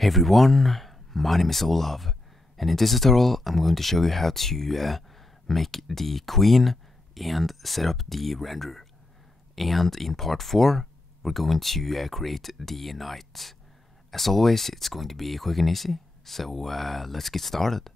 Hey everyone, my name is Olav, and in this tutorial I'm going to show you how to uh, make the queen and set up the render. And in part 4 we're going to uh, create the knight. As always it's going to be quick and easy, so uh, let's get started.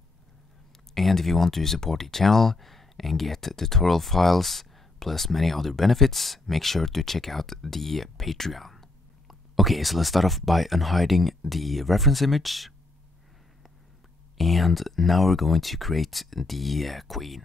And if you want to support the channel and get tutorial files plus many other benefits, make sure to check out the Patreon. Okay, so let's start off by unhiding the reference image. And now we're going to create the uh, queen.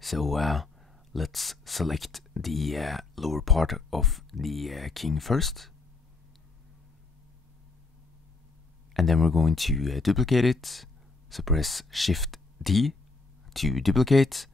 So uh, let's select the uh, lower part of the uh, king first. And then we're going to uh, duplicate it. So press Shift D to duplicate,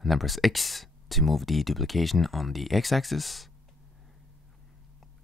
and then press X to move the duplication on the x-axis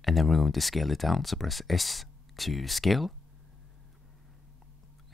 and then we're going to scale it down. So press S to scale.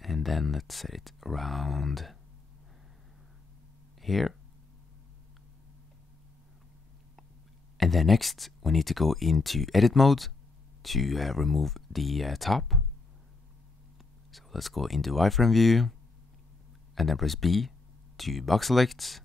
And then let's set it around here. And then next we need to go into edit mode to uh, remove the uh, top. So let's go into wireframe view. And then press B to box select.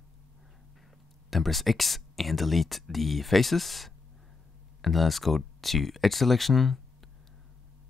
Then press X and delete the faces. And then let's go to edge selection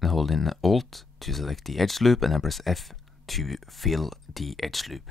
and hold in Alt to select the edge loop and then press F to fill the edge loop.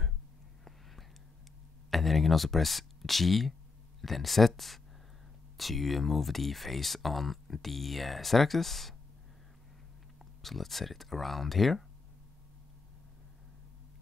And then you can also press G, then Z to move the face on the uh, Z axis. So let's set it around here.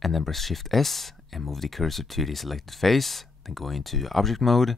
And then press Shift S and move the cursor to the selected face. Then go into object mode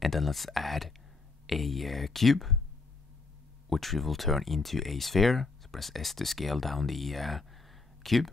and then let's add a uh, cube which we will turn into a sphere. So press S to scale down the uh, cube.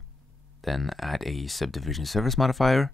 Then add a subdivision surface modifier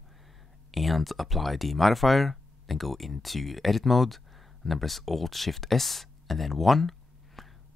and apply the modifier. Then go into edit mode and then press Alt Shift S and then 1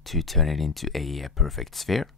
to turn it into a, a perfect sphere.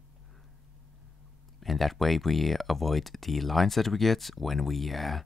And that way we avoid the lines that we get when we uh,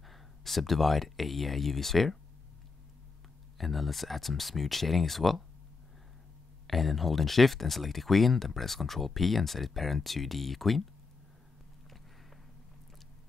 subdivide a uh, UV sphere. And then let's add some smooth shading as well and then hold in shift and select the queen, then press Ctrl P and set it parent to the queen.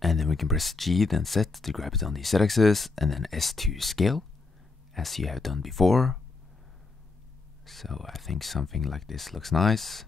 And then we can press G, then Z to grab it on the Z axis, and then S to scale, as you have done before. So I think something like this looks nice.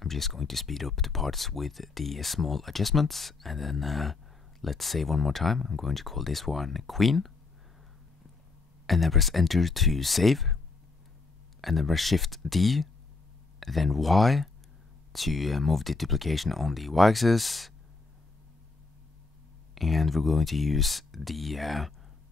I'm just going to speed up the parts with the small adjustments, and then uh, let's save one more time. I'm going to call this one Queen and then press enter to save and then press shift D then Y to uh, move the duplication on the y-axis. And we're going to use the uh,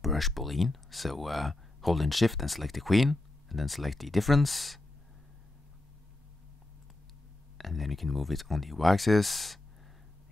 brush boolean. So uh, hold in shift and select the queen and then select the difference. And then you can move it on the y-axis.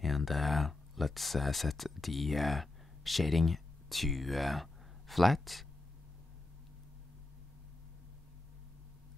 And uh, let's uh, set the uh, shading to flat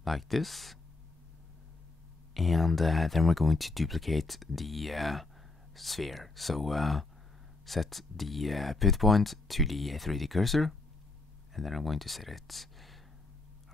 like this. And uh, then we're going to duplicate the uh, sphere. So uh, set the uh, pivot point to the 3D cursor. And then I'm going to set it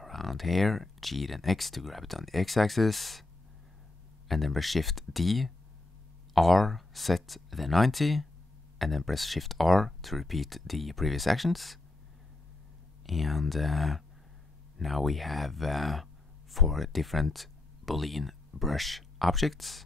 around here. G then X to grab it on the X axis. And then press Shift D. R Z the 90. And then press Shift R to repeat the previous actions. And uh, now we have uh, four different Boolean brush objects.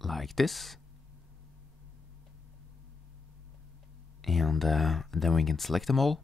Like this. And uh, then we can select them all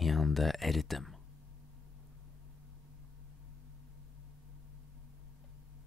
and uh, edit them.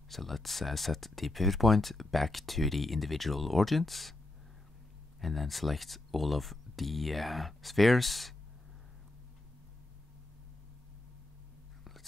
So let's uh, set the pivot point back to the individual origins and then select all of the uh, spheres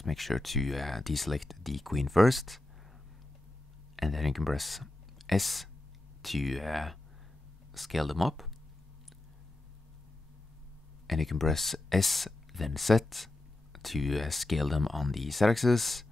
make sure to uh, deselect the queen first and then you can press S to uh, scale them up. And you can press S then Z to uh, scale them on the z-axis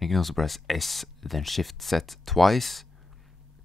you can also press S then shift Z twice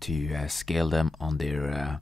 to uh, scale them on their uh,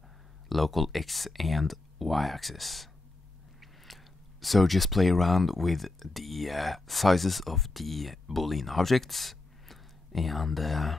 local x and y axis So just play around with the uh, sizes of the Boolean objects and uh,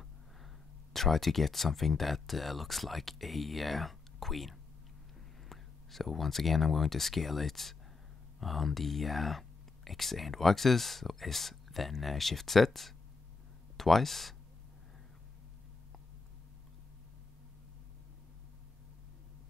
try to get something that uh, looks like a uh, queen. So once again I'm going to scale it on the uh, x and y axis, so S then uh, shift Z twice.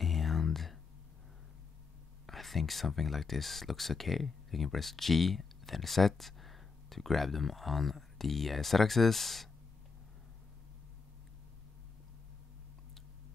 And I think something like this looks okay. You can press G, then Z to grab them on the uh, Z axis.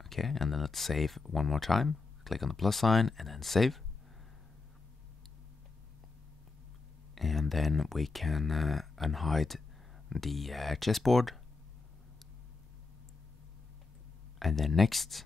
Okay, and then let's save one more time. Click on the plus sign and then save. And then we can uh, unhide the uh, chessboard. And then next,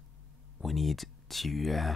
we need to uh,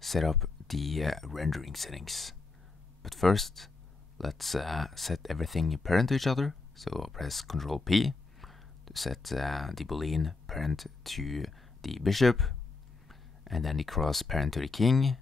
set up the uh, rendering settings. But first, let's uh, set everything parent to each other. So press Ctrl P to set uh, the boolean parent to the bishop, and then the cross parent to the king.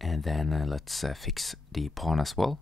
And then uh, let's uh, fix the pawn as well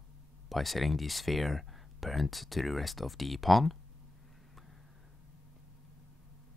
by setting the sphere parent to the rest of the pawn.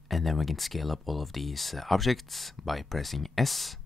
And then we can scale up all of these uh, objects by pressing S.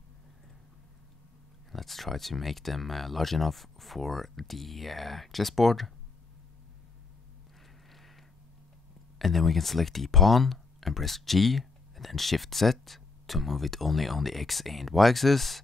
Let's try to make them uh, large enough for the uh, chessboard. And then we can select the pawn and press G and then Shift Z to move it only on the X and Y axis.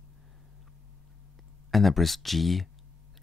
And then press G,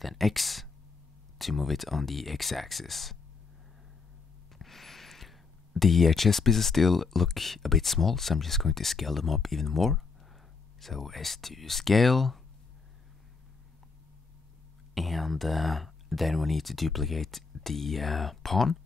then X to move it on the X axis. The uh, chess pieces still look a bit small, so I'm just going to scale them up even more. So S to scale. And uh, then we need to duplicate the uh, pawn.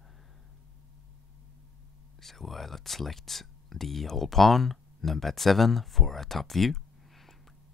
So uh, let's select the whole pawn, numpad 7 for a top view.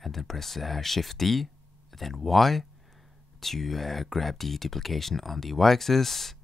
And then press uh, Shift D, then Y to uh, grab the duplication on the Y axis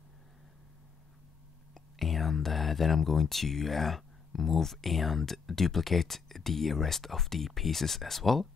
and uh, then I'm going to uh, move and duplicate the rest of the pieces as well.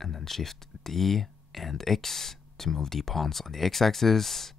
And then shift D and X to move the pawns on the x-axis.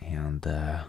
And uh,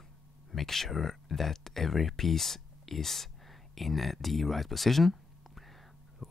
make sure that every piece is in the right position.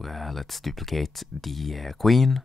Uh, let's duplicate the uh, queen.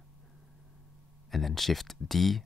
And then shift D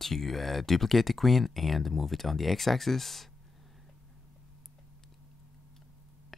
to uh, duplicate the queen and move it on the x-axis.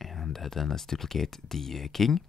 And uh, then let's duplicate the uh, king.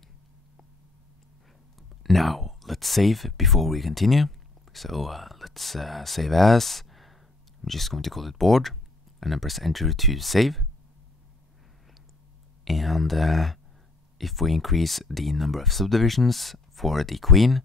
Now, let's save before we continue. So uh, let's uh, save as. I'm just going to call it board and then press enter to save. And if we increase the number of subdivisions for the queen,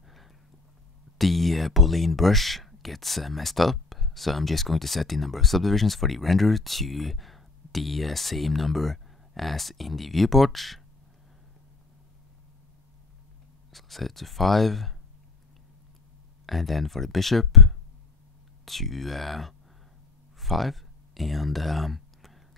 the uh, Boolean brush gets uh, messed up. So I'm just going to set the number of subdivisions for the render to the uh, same number as in the viewport. So set it to 5. And then for the bishop to uh, 5. And um,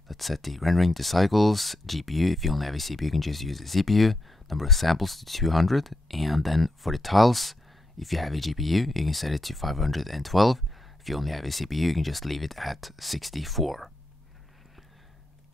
let's set the rendering to cycles, GPU. If you only have a CPU, you can just use a CPU. Number of samples to 200. And then for the tiles, if you have a GPU, you can set it to 512. If you only have a CPU, you can just leave it at 64.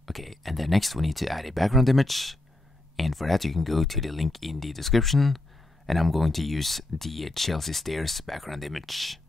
Okay, and then next we need to add a background image. And for that, you can go to the link in the description. And I'm going to use the Chelsea Stairs background image.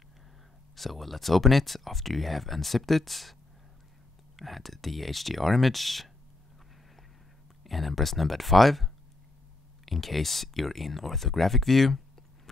So let's open it after you have unzipped it. Add the HDR image. And then press numpad 5 in case you're in orthographic view.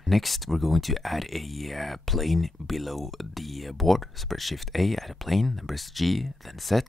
Next, we're going to add a uh, plane below the uh, board. So press Shift A, add a plane, then press G, then Z,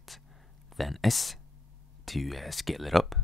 then S to uh, scale it up.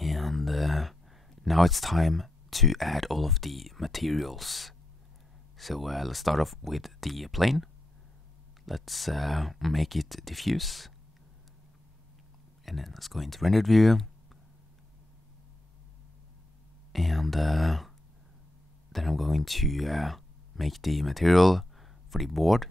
And uh, now it's time to add all of the materials. So uh, let's start off with the plane. Let's uh, make it diffuse. And then let's go into rendered view and uh, then I'm going to uh, make the material for the board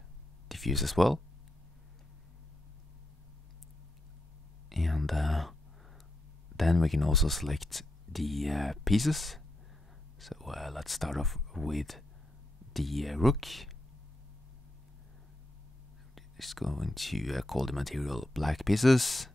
diffuse as well and uh, then we can also select the uh, pieces. So uh, let's start off with the uh, rook. Just going to call the material black pieces.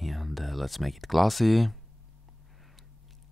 And let's make it glossy.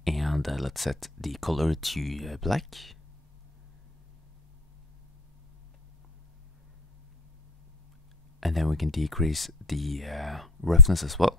And uh, let's set the color to black. and then we can decrease the uh, roughness as well.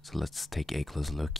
So let's take a closer look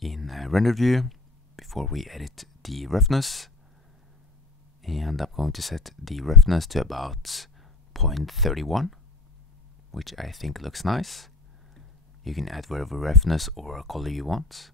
in uh, render view before we edit the roughness. And I'm going to set the roughness to about 0.31, which I think looks nice. You can add whatever roughness or color you want.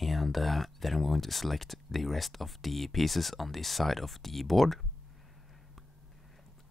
And uh, then I'm going to select the rest of the pieces on this side of the board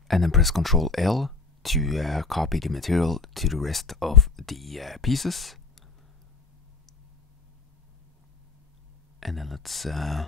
and then press Ctrl L to uh, copy the material to the rest of the uh, pieces. And then let's uh,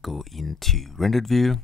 go into rendered view.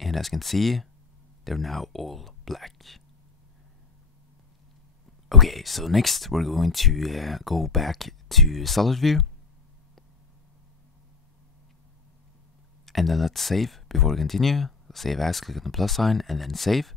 And as you can see, they're now all black. Okay, so next we're going to uh, go back to solid view. And then let's save before we continue save as, click on the plus sign, and then save.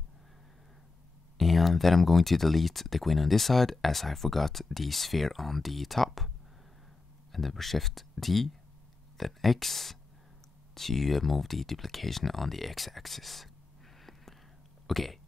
And then I'm going to delete the queen on this side as I forgot the sphere on the top. And then we shift D, then X to move the duplication on the x-axis. Okay,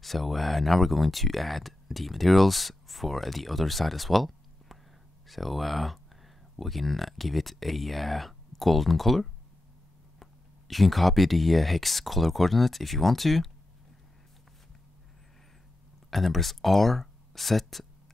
so uh, now we're going to add the materials for the other side as well. So uh, we can give it a uh, golden color. You can copy the uh, hex color coordinate if you want to. And then press R, Z,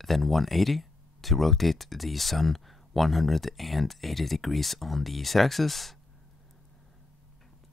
then 180 to rotate the sun 180 degrees on the z-axis.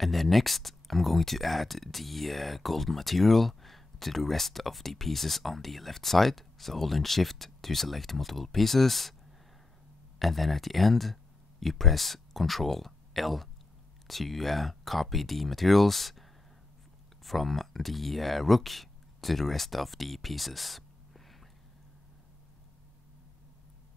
And then next, I'm going to add the uh, golden material to the rest of the pieces on the left side. So holding shift to select multiple pieces. And then at the end, you press Ctrl L to uh, copy the materials from the uh, rook to the rest of the pieces.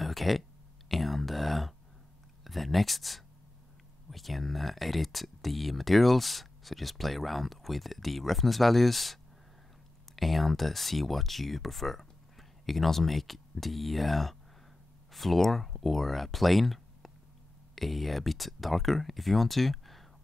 Okay, and uh, then next we can uh, edit the materials, so just play around with the roughness values and uh, see what you prefer. You can also make the uh, floor or plane a, a bit darker if you want to,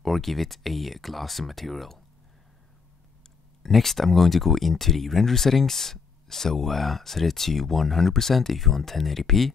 or give it a glossy material. Next, I'm going to go into the render settings. So uh, set it to 100% if you want 1080p,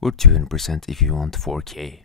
or 200% if you want 4K.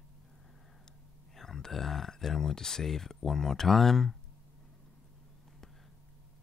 And uh, then I'm going to save one more time.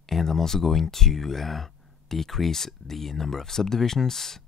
And I'm also going to uh, decrease the number of subdivisions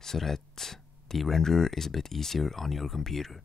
so that the render is a bit easier on your computer.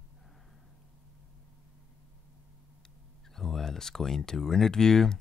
So uh, let's go into rendered view.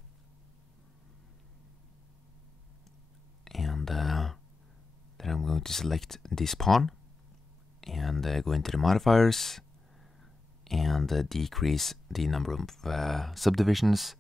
And uh, then I'm going to select this pawn and uh, go into the modifiers and uh, decrease the number of uh, subdivisions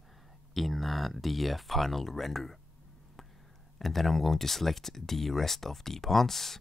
in uh, the final render. And then I'm going to select the rest of the pawns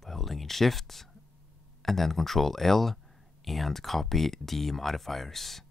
by holding in shift and then control L and copy the modifiers.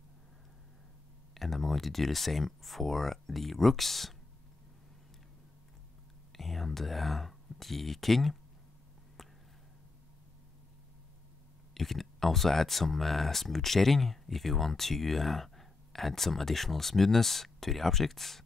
And I'm going to do the same for the rooks and uh, the king. You can also add some uh, smooth shading if you want to uh, add some additional smoothness to the objects.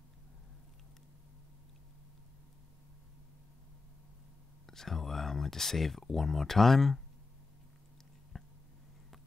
So uh, I'm going to save one more time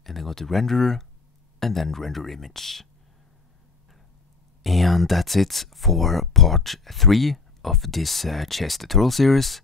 and then go to render and then render image. And that's it for part 3 of this uh, chess tutorial series.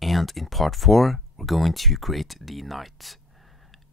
And in part 4, we're going to create the knight.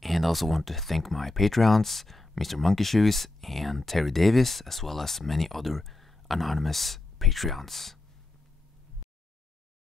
And I also want to thank my Patreons, Mr. Monkey Shoes and Terry Davis, as well as many other anonymous Patreons.